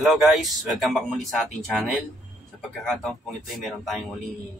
guys, welcome back muli sa ating channel. Sa pagkakataon pong ito, meron tayong muling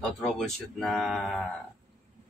no troubleshoot na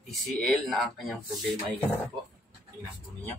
TCL na ang kanyang problema ay ganito po. Tingnan po ninyo.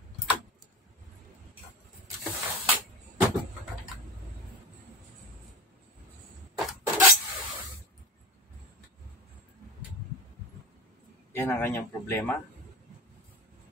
Yan ang kanyang problema.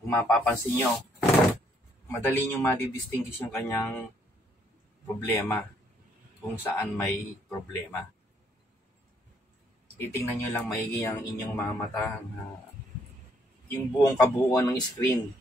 Kung mapapansin nyo, madali nyo madidistinguish yung kanyang problema kung saan may problema. Titingnan nyo lang maigi ang inyong mga mata na yung buong kabuuan ng screen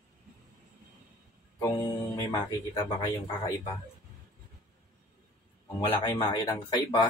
kung may makikita ba kayong kakaiba. Kung wala kayong makikita ng kakaiba,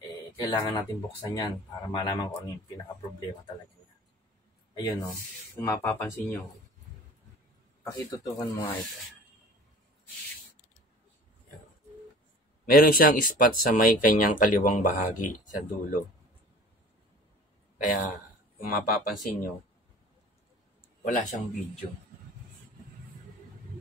eh, kailangan natin buksan yan para malaman kung ano yung pinaka-problema talaga niya. Ayun o, kung mapapansin nyo, pakitutukan mo nga ito. Meron siyang spot sa may kanyang kaliwang bahagi sa dulo. Kaya, kung mapapansin nyo, wala siyang video.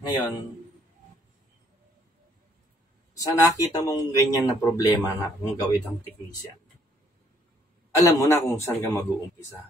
Ngayon, sa nakita mong ganyan na problema na kung gawin ang technician, alam mo na kung saan ka mag-uumpisa.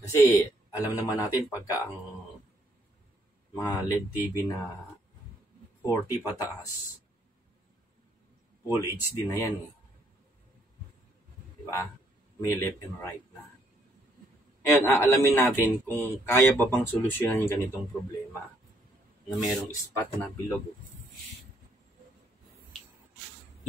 Kasi, alam naman natin pagka ang mga LED TV na 40 pataas, full HD na yan eh. Di ba? May left and right na. Ngayon, aalamin natin kung kaya ba bang solusyonan yung ganitong problema na mayroong spot na bilog.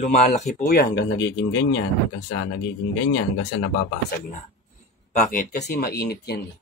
Lumalaki po yan hanggang nagiging ganyan, hanggang sa nagiging ganyan, hanggang sa nababasag na. Bakit? Kasi mainit yan eh.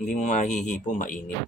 Hindi mo mahihipo, mainit.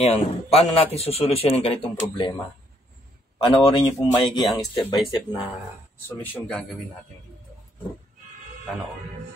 Ngayon, paano natin susolusyon ng ganitong problema? Panoorin niyo po maigi ang step by step na solusyon gagawin natin dito. Panoorin.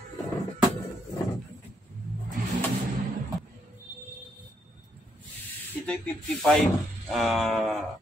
Ito ay 55 uh,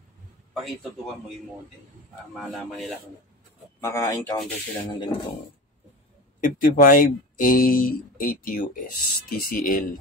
pakitutukan mo yung model para malaman nila kung maka-encounter sila ng ganitong 55A8US TCL.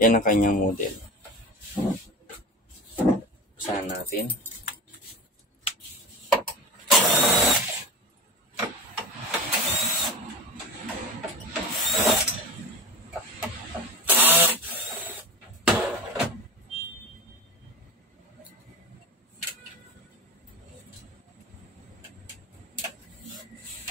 Yan ang kanyang model. Saan natin?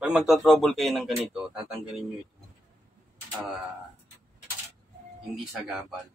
Pag magto-trouble kayo ng ganito, tatanggalin nyo ito. Ah, hindi sa gabal.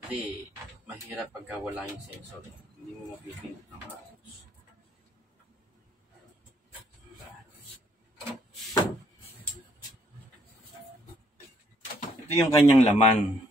Kasi mahirap pagka wala yung sensor. Hindi mo mapipindot ng maayos. Ito yung kanyang laman.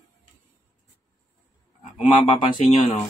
Ah, Kung mapapansin nyo, no,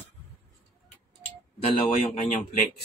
dalawa yung kanyang flex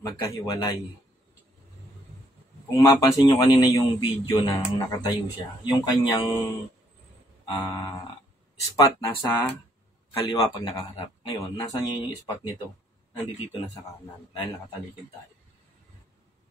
magkahiwalay. Kung mapansin nyo kanina yung video na nakatayo siya, yung kanyang ah, spot nasa kaliwa pag nakaharap. Ngayon, nasa niyo yung spot nito? Nandito na sa kanan dahil nakatalikid tayo.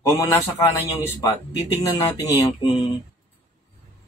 Kung nasa kanan yung spot, titignan natin ngayon kung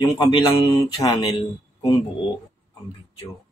yung kabilang channel kung buo ang video.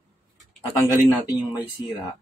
Tatanggalin natin yung may sira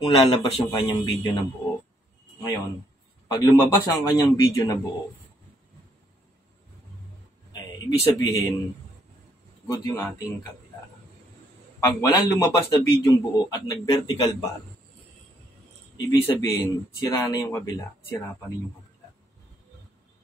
kung lalabas yung kanyang video na buo. Ngayon, pag lumabas ang kanyang video na buo, eh, ibig sabihin, good yung ating kabila. Pag walang lumabas na video buo at nag-vertical bar, ibig sabihin, sira na yung kabila, sira pa rin yung kabila.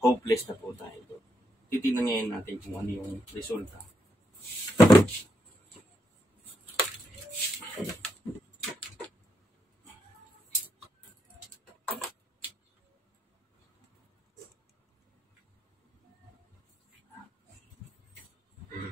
Hopeless na po tayo doon. Titignan ngayon natin kung ano yung resulta.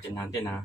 Ulitin natin ha.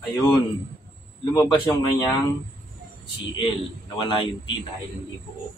Ayun. Lumabas yung kanyang CL. Nawala yung T dahil hindi buo.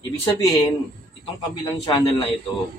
Ibig sabihin, itong kabilang channel na ito,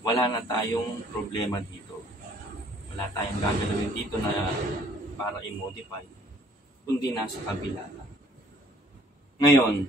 wala na tayong problema dito. Wala tayong gagalawin dito na para i-modify, kundi nasa kabila. Ngayon,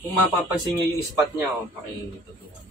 kung mapapansin nyo yung spot niya, oh, pakitutukan.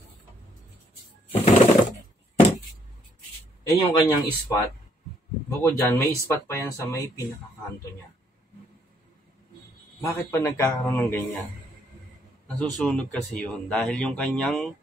Yan yung kanyang spot. Bukod dyan, may spot pa yan sa may pinakakanto niya. Bakit pa nagkakaroon ng ganyan? Nasusunog kasi yun dahil yung kanyang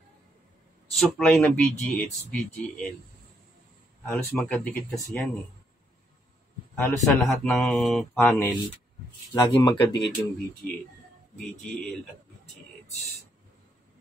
supply na BGH, BGL, halos magkadikit kasi yan eh. Halos sa lahat ng panel, laging magkadikit yung BGL, BGL at BGH.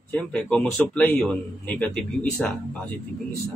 Siyempre, kung supply yun, negative yung isa, positive yung isa.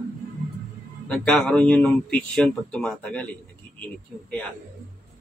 Nagkakaroon yun ng friction pag tumatagal eh. Nagiinit yun. Kaya,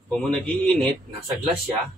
kung nagiinit, nasa glass siya,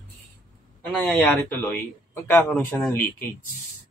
ang nangyayari tuloy, magkakaroon siya ng leakage.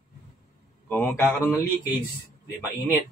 Kung magkakaroon ng leakage, di mainit.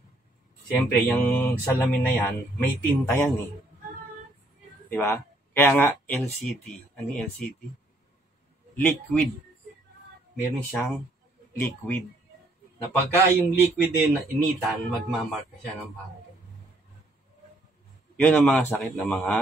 Siyempre, yung salamin na yan, may tinta yan eh. Di ba? Kaya nga, LCD. Ano yung LCD? Liquid. Meron siyang liquid. Na pagka yung liquid din na initan, magmamarka siya ng parang. Yun ang mga sakit ng mga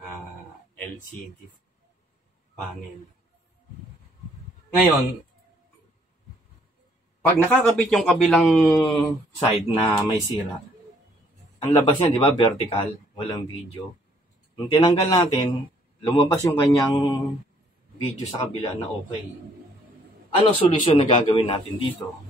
uh, ah, LCD panel. Ngayon, pag nakakabit yung kabilang side na may sira, ang labas niya, di ba, vertical, walang video. Nung tinanggal natin, lumabas yung kanyang video sa kabila na okay. Anong solusyon na gagawin natin dito?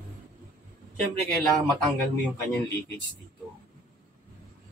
Siyempre, kailangan matanggal mo yung kanyang leakage dito.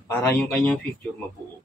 Para yung kanyang picture mabuo.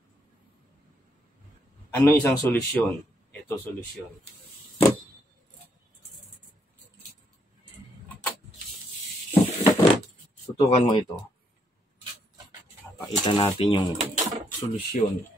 Ano isang solusyon? Ito solusyon. tutukan mo ito. Pakita natin yung solusyon.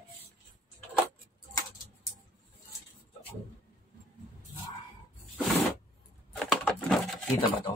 Kita ba to?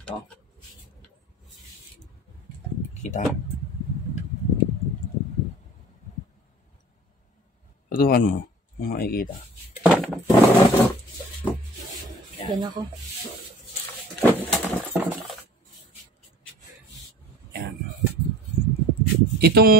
Ito. Kita. Tutukan mo. Kung makikita. Yan ako. Itong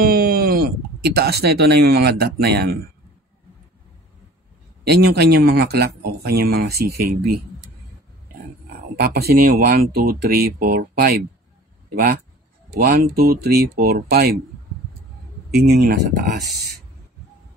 itaas na ito na yung mga dot na yan. Yan yung kanyang mga clock o kanyang mga CKB. Papasin niyo 1, 2, 3, 4, 5. Diba? 1, 2, 3, 4, 5. Yun yung nasa taas.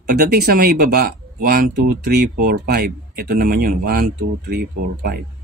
Pagdating sa may baba, 1, 2, 3, 4, 5. Ito naman yun. 1, 2, 3, 4, 5.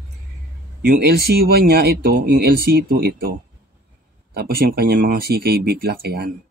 Yung LC1 niya ito, yung LC2 ito. Tapos yung kanyang mga CKB clock yan.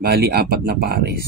Bali, apat na pares.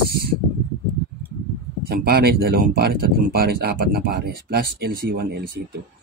Isang pares, dalawang pares, tatlong pares, apat na pares. Plus LC1, LC2.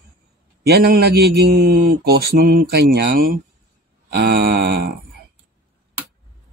Yan ang nagiging cost nung kanyang uh,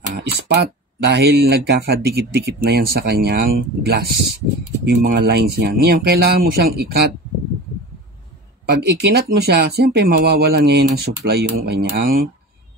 uh, spot dahil nagkakadikit-dikit na yan sa kanyang glass. Yung mga lines niyan. Ngayon, kailangan mo siyang i-cut. Pag ikinat mo siya, siyempre mawawalan ngayon ng supply yung kanyang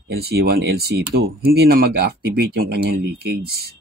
LC1, LC2. Hindi na mag-activate yung kanyang leakage.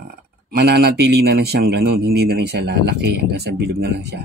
Uh, mananatili na lang siyang ganun. Hindi na rin siya lalaki hanggang sa bilog na lang siya.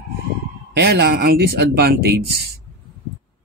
Kaya lang, ang disadvantage,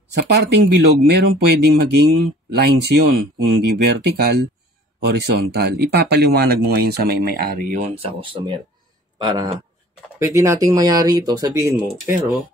sa parting bilog, meron pwedeng maging lines yun. Kung hindi vertical, horizontal. Ipapaliwanag mo ngayon sa may may-ari yun, sa customer. Para pwede nating mayari ito, sabihin mo, pero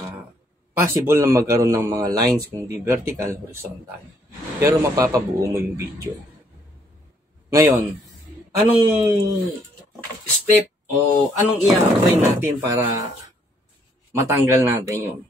uh, possible na magkaroon ng mga lines kung di vertical, horizontal. Pero mapapabuo mo yung video. Ngayon, anong step o anong i-apply natin para matanggal natin yun?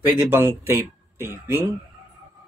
Pwede bang tape taping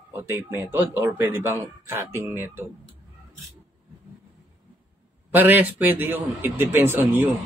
o tape method or pwede bang cutting method? Pares pwede yun. It depends on you.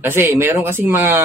Kasi meron kasing mga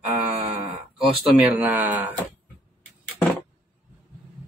uh, customer na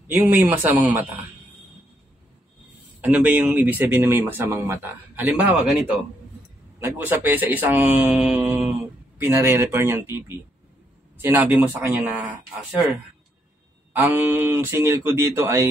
yung may masamang mata. Ano ba yung ibig sabihin na may masamang mata? Halimbawa, ganito. Nag-usap kayo sa isang pinare-repair niyang TV. Sinabi mo sa kanya na, ah, Sir, ang singil ko dito ay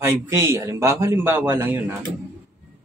5K. Halimbawa, halimbawa lang yun ha.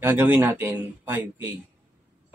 Gagawin natin 5K.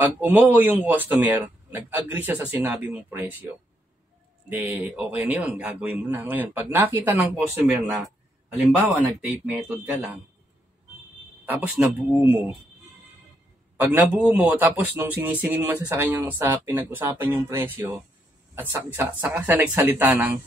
Pag umuo yung customer, nag-agree siya sa sinabi mong presyo de okay na yun, gagawin mo na. Ngayon, pag nakita ng customer na, halimbawa, nag-tape method ka lang, tapos nabuo mo. Pag nabuo mo, tapos nung sinisingin mo sa kanyang sa pinag-usapan yung presyo, at sa, sa, saka sa nagsalita ng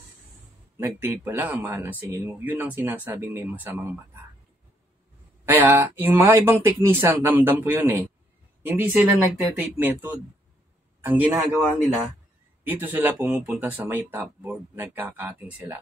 nag-tape pa lang ang mahal ng singil mo, yun ang sinasabing may masamang mata. Kaya, yung mga ibang technician, ramdam ko yun eh. Hindi sila nagte-tape method. Ang ginagawa nila, dito sila pumupunta sa may top board, nagkakating sila.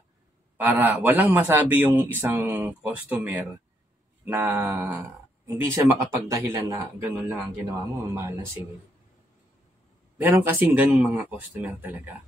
Para walang masabi yung isang customer na hindi siya makapagdahilan na ganun lang ang ginawa mo, mahal na singil. Meron kasing ganung mga customer talaga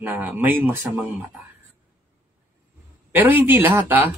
na may masamang mata. Pero hindi lahat ah.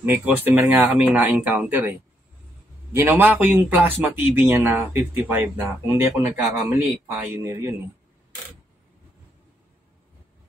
May customer nga kaming na-encounter eh. Ginawa ko yung plasma TV niya na 55 na. Kung hindi ako nagkakamali, pioneer yun eh.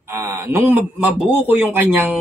Ah, nung mabuo ko yung kanyang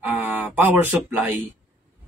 ah, power supply,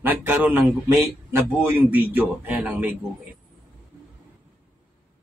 nagkaroon ng may nabuo yung video, kaya lang may guhit.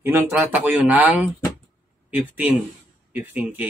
Inontrata ko yun ng 15, 15k.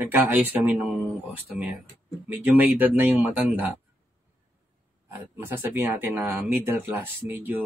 Nagkaayos kami ng customer. Medyo may edad na yung matanda. At masasabi natin na middle class, medyo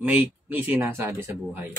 may, may sinasabi sa buhay.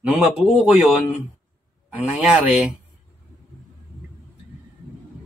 Nung mabuo ko yon ang nangyari,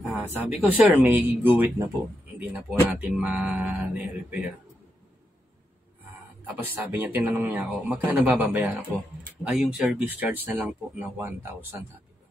ah, sabi ko, sir, may guwit na po hindi na po natin ma-repair. Uh, tapos sabi niya, tinanong niya ako, magkano ba babayaran ko? Ay, yung service charge na lang po na 1,000 sabi ko.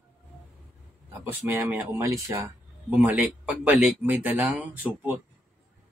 Tapos maya maya umalis siya, bumalik. Pagbalik, may dalang supot.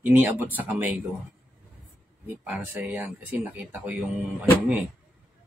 Iniabot sa kamay ko. Hindi para sa yan. Kasi nakita ko yung ano mo eh.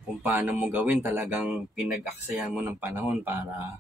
Kung paano mo gawin, talagang pinag-aksayan mo ng panahon para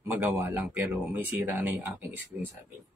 magawa lang. Pero may sira na yung aking screen sabi niya.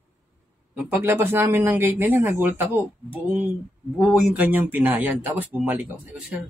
Nung paglabas namin ng gate nila, nagulat ako. Buong, buo yung kanyang pinayan. Tapos bumalik ako. Sabi ko, sir,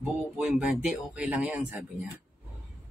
buo po yung bayan. Di, okay lang yan, sabi niya.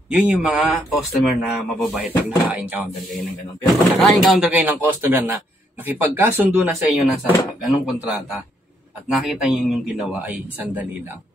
Yun yung mga customer na mababait pag naka-encounter kayo ng ganun. Pero pag naka-encounter kayo ng customer na nakipagkasundo na sa inyo na sa ganung kontrata at nakita niyo yung ginawa ay sandali lang.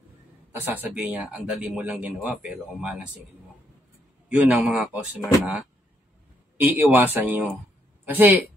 Tapos sasabihin niya, ang dali mo lang ginawa pero umalasingin mo. Yun ang mga customer na iiwasan nyo. Kasi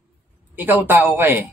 ikaw tao ka eh.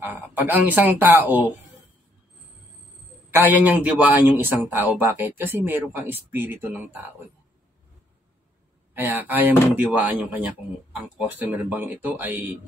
Uh, pag ang isang tao, kaya niyang diwaan yung isang tao. Bakit? Kasi meron kang espiritu ng tao eh. Kaya kaya mong diwaan yung kanya kung ang customer bang ito ay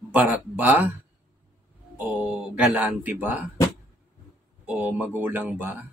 barat ba? O galante ba? O magulang ba?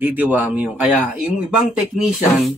Didiwaan mo yung. Kaya yung ibang technician,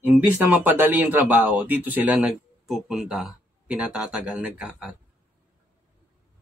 imbis na mapadali yung trabaho, dito sila nagpupunta pinatatagal, nagkakat.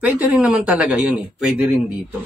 Pwede rin naman talaga yun eh. Pwede rin dito.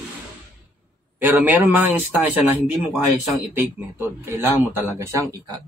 Pero meron mga instansya na hindi mo kaya siyang i-tape method. Kailangan mo talaga siyang ikat.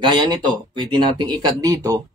Gaya nito, pwede nating ikat dito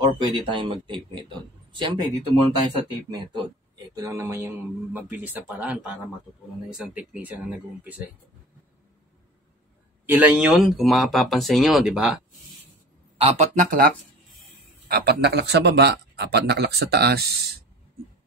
or pwede tayong mag-tape method. Siyempre, dito muna tayo sa tape method. Ito lang naman yung mabilis na paraan para matutunan ng isang technician na nag-uumpisa ito. Ilan yun, kung makapapansin nyo, di ba? Apat na clock, apat na klak sa baba, apat na klak sa taas,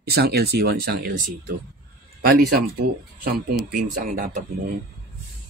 isang LC1, isang LC2. Bali, sampu, sampung pins ang dapat mong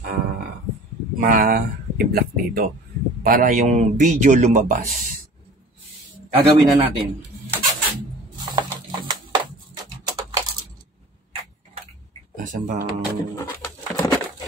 uh, ma-block dito para yung video lumabas. Gagawin na natin. Nasaan ba ang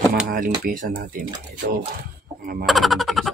mahaling pesa natin? Ito, ang mahaling pesa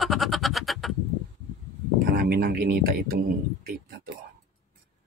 marami nang kinita itong tape na to.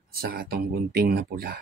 Sa atong gunting na pula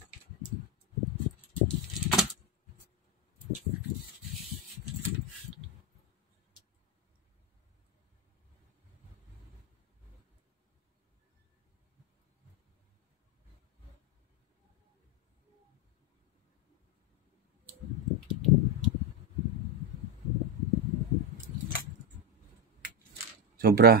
sobra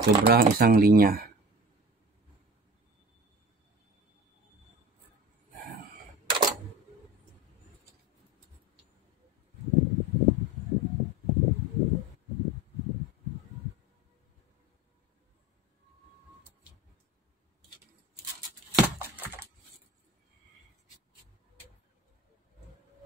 sobra ang isang linya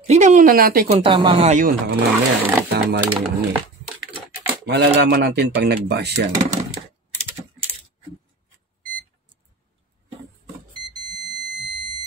Tingnan muna natin kung tama nga yun. Baka mamaya, tama yun. Ano eh. Malalaman natin pag nag-bash yan.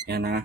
Yan ha.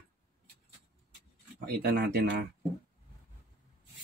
Pakita natin ha.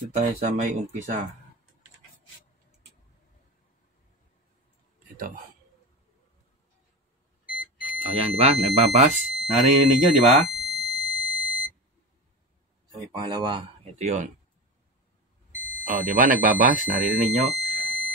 Ito tayo sa may umpisa. Ito. Ayan, di ba? Nagbabas. Narinig nyo, di ba? So, may pangalawa. Ito yon. O, di ba? Nagbabas. Naririnig nyo.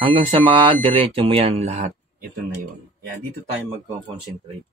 Hanggang sa mga diretso mo yan lahat. Ito na yon. Yan, dito tayo magko-concentrate.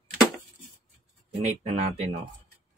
Tinate na natin, no.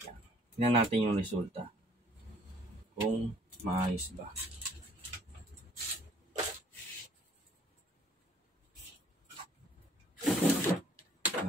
Yan. Tingnan natin yung resulta. Kung maayos ba.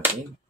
Okay.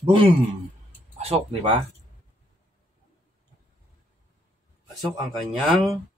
Boom! Pasok, di ba? Pasok ang kanyang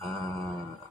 ah,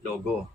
logo.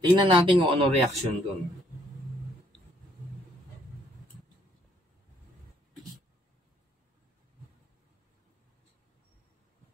Tingnan natin kung ano reaction dun.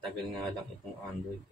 Tagal nga lang itong Android.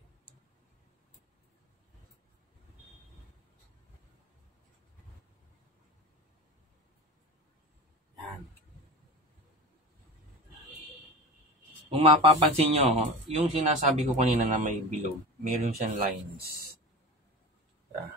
Yan. Kung mapapansin nyo, yung sinasabi ko kanina na may bilog, meron siyang lines. Yeah.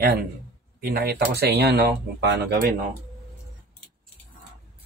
Yan. Pinakita ko sa inyo, no, kung paano gawin, no.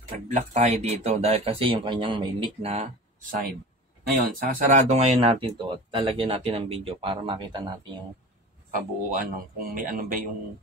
Nag-block tayo dito dahil kasi yung kanyang may leak na side. Ngayon, sasarado ngayon natin to at talagyan natin ng video para makita natin yung kabuuan ng kung may ano ba yung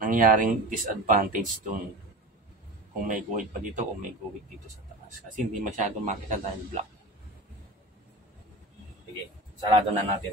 nangyaring disadvantage dun kung may guhit pa dito o may guhit dito sa taas. Kasi hindi masyado makita dahil black. Sige, sarado na natin.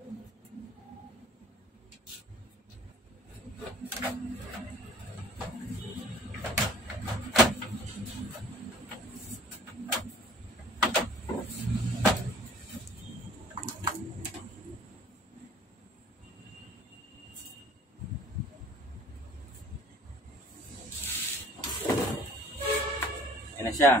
Yan na siya.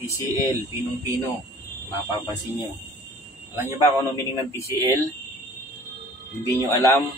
TCL, pinong-pino. Mapapansin nyo. Alam niyo ba kung ano meaning ng TCL? Hindi nyo alam,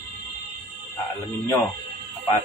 aalamin nyo. Apat.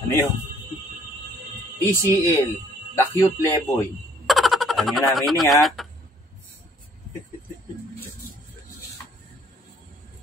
Ano yun? TCL, the cute leboy. Alam nyo na, meaning ha.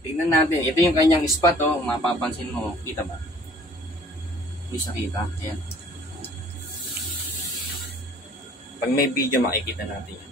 Tingnan natin. Ito yung kanyang spot, oh. Mapapansin mo. Kita ba? Hindi siya kita. Ayan. Pag may video, makikita natin yan.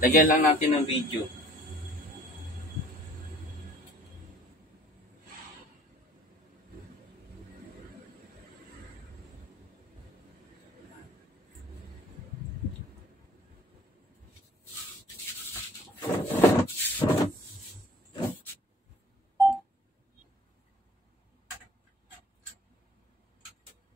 Lagyan lang natin ng video.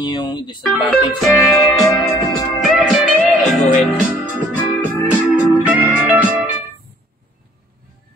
nyo yung disadvantage. Okay, go ahead.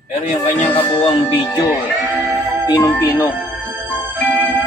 Pero yung kanyang kabuang video, pinong-pino.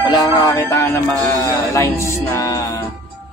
Wala nakakita ng mga lines na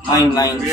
mine lines.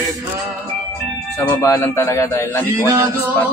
Sa baba lang talaga dahil nandito kanyang spot.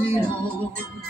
Yeah.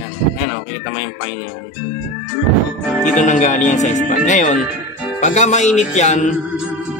Yan, yan o, oh, kita mo yung pine yan. Dito nang galing yan sa ispan. Ngayon, pagka mainit yan,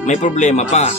may problema pa.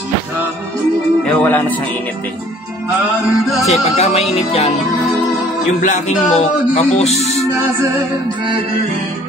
Pero wala na siyang init eh. Kasi pagka mainit yan, yung blocking mo, kapos.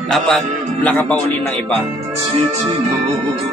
Dapat black ka pa uli ng iba.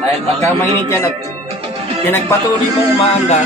Dahil pagka mainit yan at pinagpatuloy mong umaandar,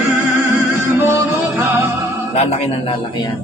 lalaki ng lalaki yan.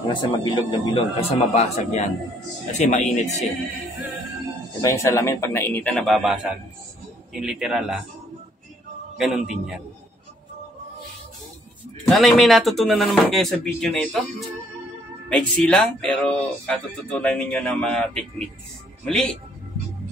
Hanggang sa mabilog na bilog, kasi mabasag yan. Kasi mainit siya. Diba yung salamin, pag nainitan, nababasag. Yung literal ah, ganun din yan. Sana'y may natutunan na naman kayo sa video na ito. Maigsi lang, pero katututunan ninyo ng mga techniques. Muli,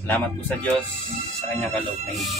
salamat po sa Diyos sa kanyang kaloob na hindi